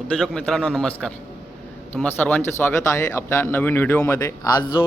उद्योजक मित्रांनो नमस्कार. तुम्हा सर्वांचे स्वागत आहे आपल्या नवीन व्हिडिओमध्ये. आज जो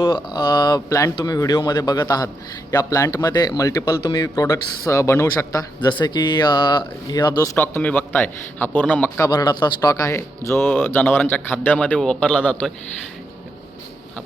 प्लॅन्ट तुम्ही व्हिडिओमध्ये बघत आहात या प्लॅन्टमध्ये मल्टिपल तुम्ही प्रोडक्ट्स बनवू शकता. जसे की अ, हा जो स्टॉक तुम्ही बघताय हा पूर्ण मक्का भरडाचा स्टॉक आहे जो जनावरांच्या खाद्यामध्ये वापरला जातो आहे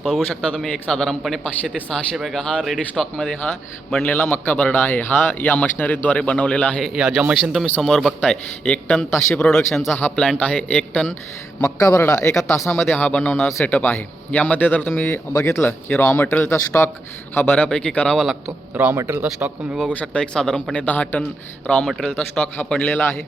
बघू शकता तुम्ही एक साधारणपणे पाचशे ते सहाशे बॅगा हा रेडी स्टॉकमध्ये हा बनलेला मक्का बरडा आहे. हा या मशिनरीद्वारे बनवलेला आहे. या ज्या मशीन तुम्ही समोर बघताय एक टन ताशी प्रोडक्शनचा हा प्लॅन्ट आहे. एक टन मक्का बरडा एका तासामध्ये हा बनवणारा सेटअप आहे. यामध्ये जर तुम्ही बघितलं की रॉ मटेरियलचा स्टॉक हा बऱ्यापैकी करावा लागतो. रॉ मटेरियलचा स्टॉक तुम्ही बघू शकता एक साधारणपणे दहा टन रॉ मटेरियलचा स्टॉक हा पडलेला आहे.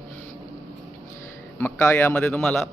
मक्का यामध्ये तुम्हाला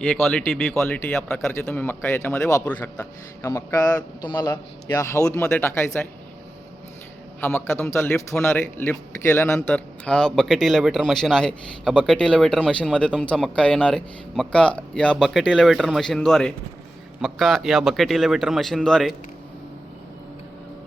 ए क्वालिटी बी क्वालिटी या प्रकारचे तुम्ही मक्का याच्यामध्ये वापरू शकता. हा मक्का तुम्हाला या हौदमध्ये टाकायचा आहे. हा मक्का तुमचा लिफ्ट होणार आहे. लिफ्ट केल्यानंतर हा बकेट इलेवेटर मशीन आहे. या बकेट इलेवेटर मशीनमध्ये तुमचा मक्का येणार आहे. मक्का या बकेट इलेवेटर मशीनद्वारे मक्का या बकेट इलेवेटर मशीनद्वारे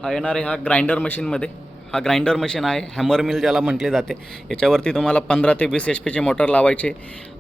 हा येणार आहे हा ग्राइंडर मशीनमध्ये हा ग्राइंडर मशीन आहे हॅमर मिल ज्याला म्हटले जाते. याच्यावरती तुम्हाला पंधरा ते वीस एच पीचे मोटर लावायचे.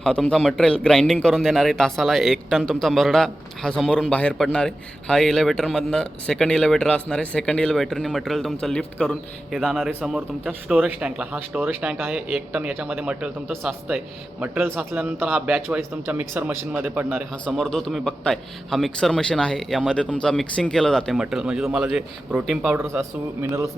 हा तुमचा मटेरियल ग्राइंडिंग करून देणार आहे. तासाला एक टन तुमचा भरडा हा समोरून बाहेर पडणार आहे. हा इलेवेटरमधनं सेकंड इलेवेटर असणार आहे. सेकंड इलेवेटरने मटेरियल तुमचं लिफ्ट करून हे जाणार आहे समोर तुमच्या स्टोरेज टँकला हा स्टोरेज टँक आहे. एक टन याच्यामध्ये मटेरियल तुमचं साचतं आहे मटेरियल साचल्यानंतर हा बॅच वाईज तुमच्या मिक्सर मशीनमध्ये पडणार आहे. हा समोर जो तुम्ही बघताय हा मिक्सर मशीन आहे. यामध्ये तुमचा मिक्सिंग केलं जाते मटेरियल म्हणजे तुम्हाला जे प्रोटीन पावडर्स असू मिनरल्स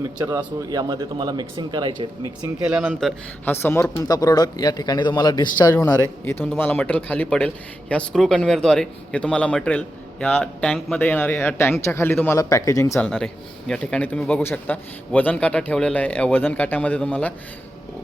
मिक्सचर असू यामध्ये तुम्हाला मिक्सिंग करायचे आहेत मिक्सिंग केल्यानंतर हा समोर तुमचा प्रोडक्ट या ठिकाणी तुम्हाला डिस्चार्ज होणार आहे. इथून तुम्हाला मटेरियल खाली पडेल. ह्या स्क्रू कन्वेअरद्वारे हे तुम्हाला मटेरियल या टँकमध्ये येणार आहे. या टँकच्या खाली तुम्हाला पॅकेजिंग चालणार आहे. या ठिकाणी तुम्ही बघू शकता वजन काटा ठेवलेला आहे. या वजन काट्यामध्ये तुम्हाला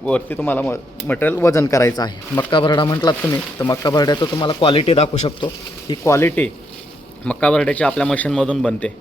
वरती तुम्हाला म मटेरियल वजन करायचं आहे. मक्का भरडा म्हटलात तुम्ही तर मक्का भरड्याचं तुम्हाला क्वालिटी दाखवू शकतो. ही क्वालिटी मक्का भरड्याची आपल्या मशीनमधून बनते.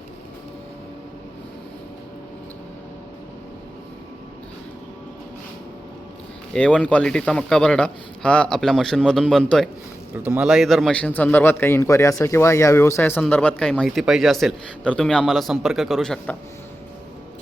ए वन क्वालिटीचा मक्का भरडा हा आपल्या मशीनमधून बनतो आहे तर तुम्हालाही जर मशीन संदर्भात काही इन्क्वायरी असेल किंवा या व्यवसायासंदर्भात काही माहिती पाहिजे असेल तर तुम्ही आम्हाला संपर्क करू शकता.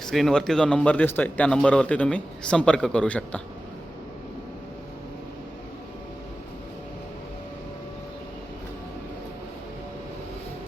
स्क्रीनवरती जो नंबर दिसतो आहे त्या नंबरवरती तुम्ही संपर्क करू शकता.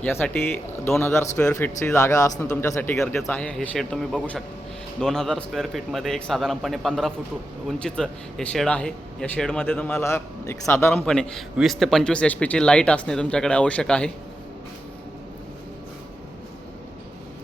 यासाठी दोन हजार स्क्वेअर फीटची जागा असणं तुमच्यासाठी गरजेचं आहे. हे शेड तुम्ही बघू शकता. दोन हजार स्क्वेअर फीटमध्ये एक साधारणपणे पंधरा फूट उंचीचं हे शेड आहे. या शेडमध्ये तुम्हाला एक साधारणपणे वीस ते पंचवीस एच पीची लाइट असणे तुमच्याकडे आवश्यक आहे.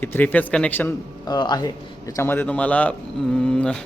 ही थ्री फेज कनेक्शन आहे. याच्यामध्ये तुम्हाला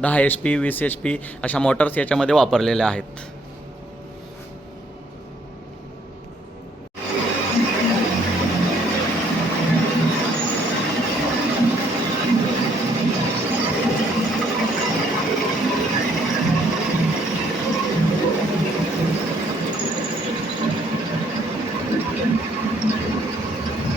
दहा एच पी वीस एच पी अशा मोटर्स याच्यामध्ये वापरलेल्या आहेत.